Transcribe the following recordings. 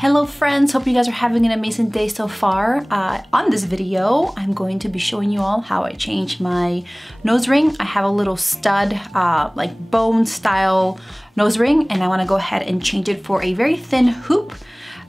Hello friends, hope you guys are having an amazing day so far. Uh, on this video, I'm going to be showing you all how I changed my nose ring. I have a little stud, uh, like bone style nose ring, and I wanna go ahead and change it for a very thin hoop.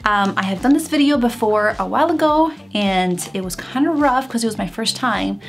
Um, I have done this video before a while ago, and it was kind of rough because it was my first time,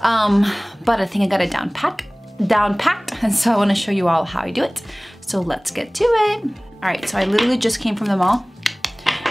um, but I think I got it down pack, down packed, and so I wanna show you all how I do it. So let's get to it. All right, so I literally just came from the mall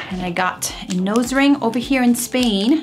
and I got a nose ring over here in Spain.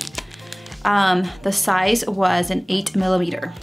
Um, the size was an eight millimeter,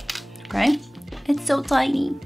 okay? It's so tiny.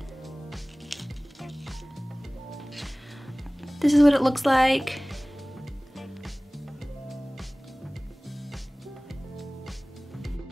This is what it looks like.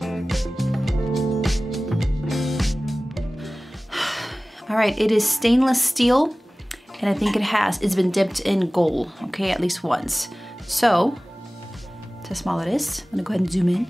All right, it is stainless steel and I think it has, it's been dipped in gold, okay, at least once. So, that's how small it is. I'm gonna go ahead and zoom in.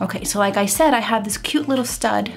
Okay, so like I said, I have this cute little stud,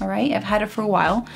all right? I've had it for a while,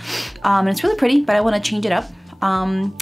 um, and it's really pretty, but I wanna change it up. Um,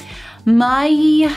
my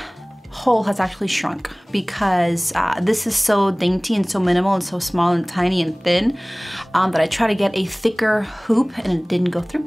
hole has actually shrunk because uh, this is so dainty and so minimal and so small and tiny and thin um, that I try to get a thicker hoop and it didn't go through.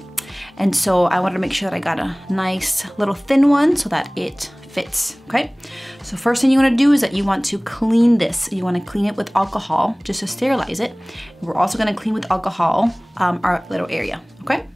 And so I wanted to make sure that I got a nice little thin one so that it fits, okay? So first thing you wanna do is that you want to clean this. You wanna clean it with alcohol just to sterilize it. We're also gonna clean with alcohol um, our little area, okay?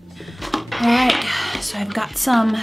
All right, so I've got some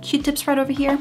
Q-tips right over here.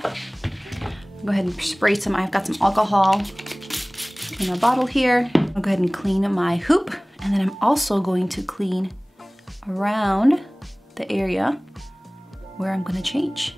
Go ahead and spray some, I've got some alcohol in a bottle here. I'll go ahead and clean my hoop. And then I'm also going to clean around the area where I'm gonna change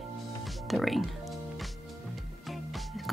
the ring.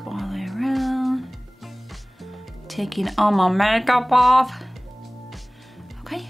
Go all the way around. Taking all my makeup off. Okay.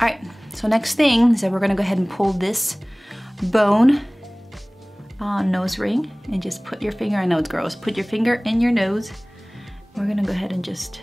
All right, so next thing is that we're gonna go ahead and pull this bone uh, nose ring and just put your finger, I know it's gross, put your finger in your nose. We're gonna go ahead and just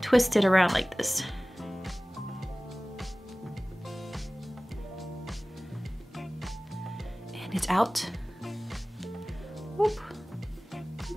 twist it around like this. And it's out.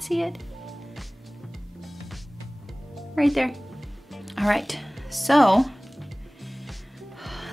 See it. Right there. All right, so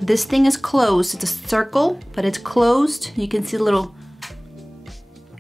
this thing is closed. It's a circle, but it's closed. You can see the little,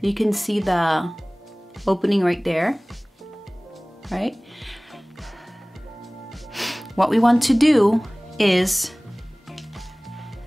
you can see the opening right there, right? What we want to do is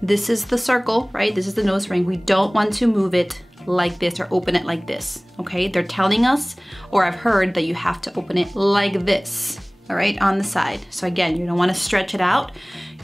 this is the circle, right? This is the nose ring. We don't want to move it like this or open it like this, okay? They're telling us, or I've heard that you have to open it like this, all right, on the side. So again, you don't wanna stretch it out.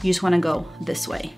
You just wanna go this way.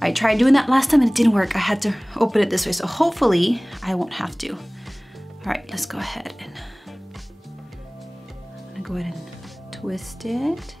I tried doing that last time and it didn't work. I had to open it this way. So hopefully I won't have to. All right, let's go ahead and I'm gonna go ahead and twist it.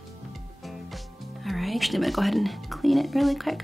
All right, actually I'm gonna go ahead and clean it really quick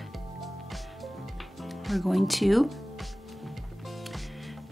we're going to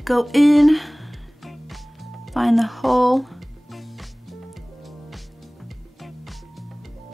go in, find the hole,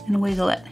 and wiggle it.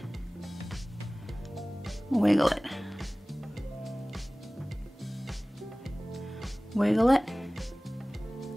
Wiggle it. Wiggle it.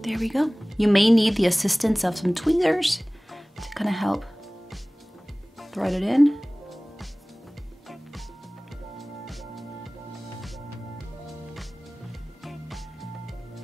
There we go. You may need the assistance of some tweezers to kind of help thread it in.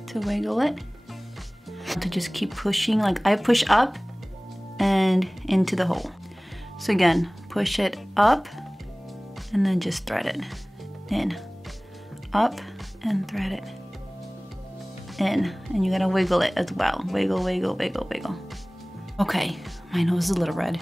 To wiggle it. To just keep pushing, like I push up and into the hole. So again, push it up and then just thread it in. Up and thread it in. And you gotta wiggle it as well. Wiggle, wiggle, wiggle, wiggle. Okay, my nose is a little red.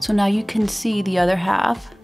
So now you can see the other half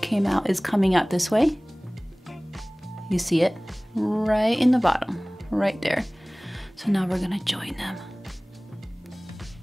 came out, is coming out this way. You see it right in the bottom right there. So now we're gonna join them.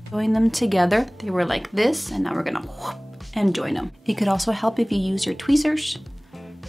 Join them together. They were like this, and now we're gonna whoop and join them. It could also help if you use your tweezers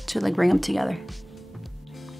to like bring them together.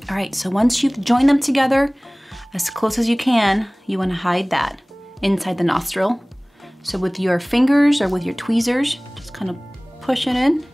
All right, so once you've joined them together, as close as you can, you wanna hide that inside the nostril. So with your fingers or with your tweezers, just kind of push it in.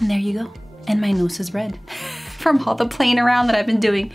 And there you go. And my nose is red. from all the playing around that I've been doing.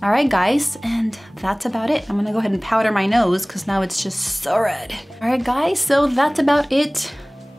All right, guys, and that's about it. I'm gonna go ahead and powder my nose because now it's just so red. All right, guys, so that's about it.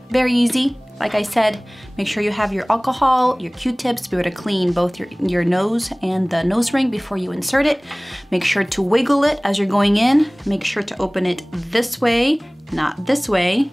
Very easy. Like I said, make sure you have your alcohol, your Q-tips be able to clean both your, your nose and the nose ring before you insert it. Make sure to wiggle it as you're going in. Make sure to open it this way, not this way,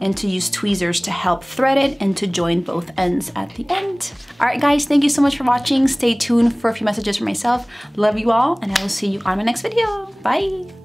and to use tweezers to help thread it and to join both ends at the end. All right, guys, thank you so much for watching. Stay tuned for a few messages from myself. Love you all, and I will see you on my next video. Bye.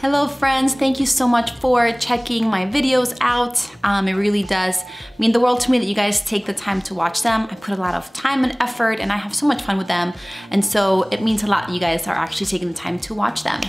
Hello friends, thank you so much for checking my videos out. Um, it really does mean the world to me that you guys take the time to watch them. I put a lot of time and effort and I have so much fun with them. And so it means a lot that you guys are actually taking the time to watch them.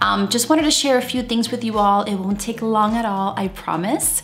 Um, just wanted to share a few things with you all. It won't take long at all, I promise.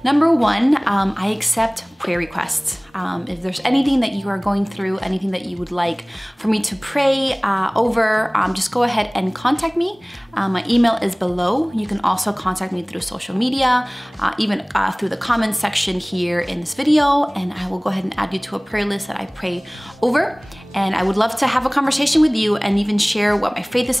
Number one, um, I accept prayer requests. Um, if there's anything that you are going through, anything that you would like for me to pray uh, over, um, just go ahead and contact me. Uh, my email is below. You can also contact me through social media, uh, even uh, through the comments section here in this video, and I will go ahead and add you to a prayer list that I pray over. And I would love to have a conversation with you and even share what my faith is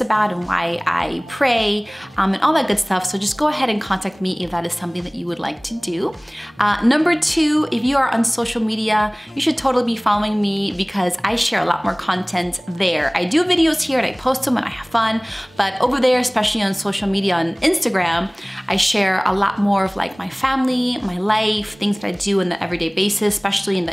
about and why I pray um, and all that good stuff. So just go ahead and contact me if that is something that you would like to do. Uh, number two, if you are on social media, you should totally be following me because I share a lot more content there. I do videos here and I post them and I have fun, but over there, especially on social media on Instagram, I share a lot more of like my family, my life, things that I do on the everyday basis, especially in the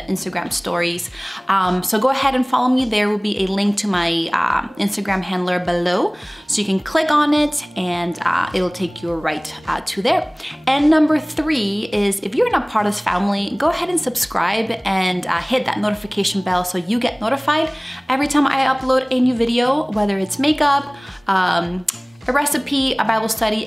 Instagram stories. Um, so go ahead and follow me, there will be a link to my uh, Instagram handler below. So you can click on it and uh, it'll take you right uh, to there. And number three is if you're not part of this family, go ahead and subscribe and uh, hit that notification bell so you get notified every time I upload a new video, whether it's makeup, um, a recipe, a Bible study,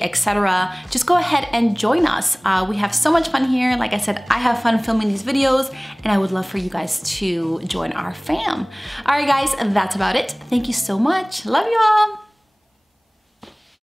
etc. Just go ahead and join us. Uh, we have so much fun here. Like I said, I have fun filming these videos and I would love for you guys to join our fam. All right guys, that's about it. Thank you so much. Love you all.